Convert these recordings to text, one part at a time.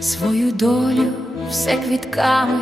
Свою долю все квітками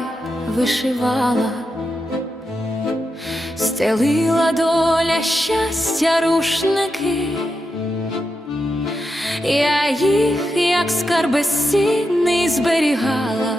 вишивала, стелила доля щастя рушники, я їх, як скарб безцінний, зберігала,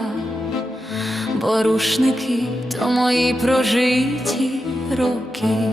бо рушники то мої прожиті роки.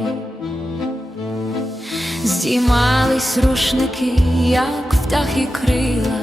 Здіймались рушники, як птахи крила,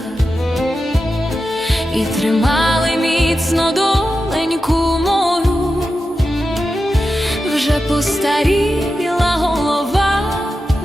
і тримали міцно доленьку мою, вже постаріла голова,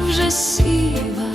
вже сіва,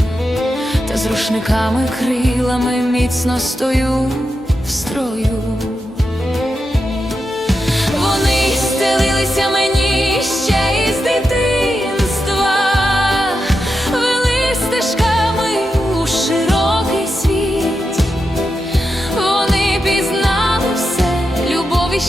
та з рушниками крилами міцно стою в строю.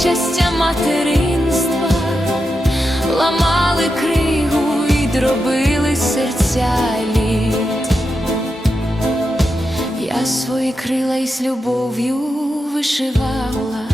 Щастя материнства, ламали кригу і дробили серця лід. Я свої крила із любов'ю вишивала.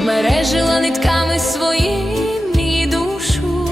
Мережила нитками своїм і душу,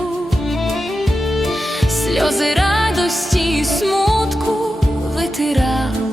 сльози радості і смутку витирала,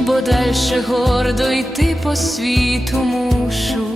бо дальше гордо йти по світу мушу.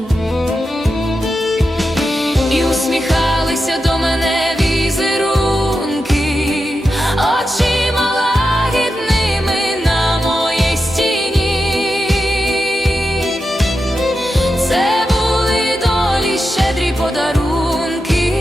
І усміхалися до мене візерунки, очима лагідними на моїй стіні. Це були долі щедрі подарунки,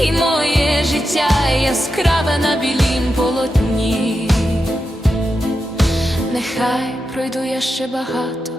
і моє життя яскраве на білім полотні. Нехай пройду я ще багато,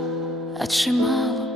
а чимало.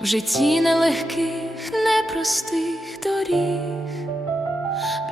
В житті нелегких, непростих доріг.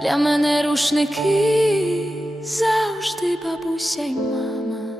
Для мене рушники завжди бабуся й мама.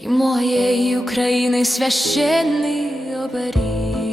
І моєї України священний оберіг,